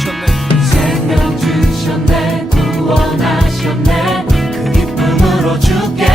주셨네. 생명 주셨네 구원하셨네. 그 기쁨으로 죽게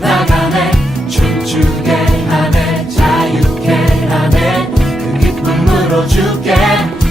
나가네. 춤추게 하네 자유케 하네. 그 기쁨으로 죽게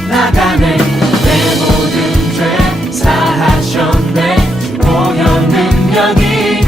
나가네. 내 모든 죄 사하셨네. 보현 능력이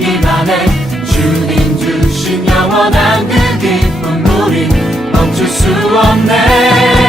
이만해 주님 주신 영원한 그 기쁨 우리 멈출 수 없네.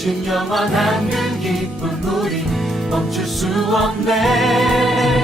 주신 영원한 그 기쁨 우리 멈출 수 없네.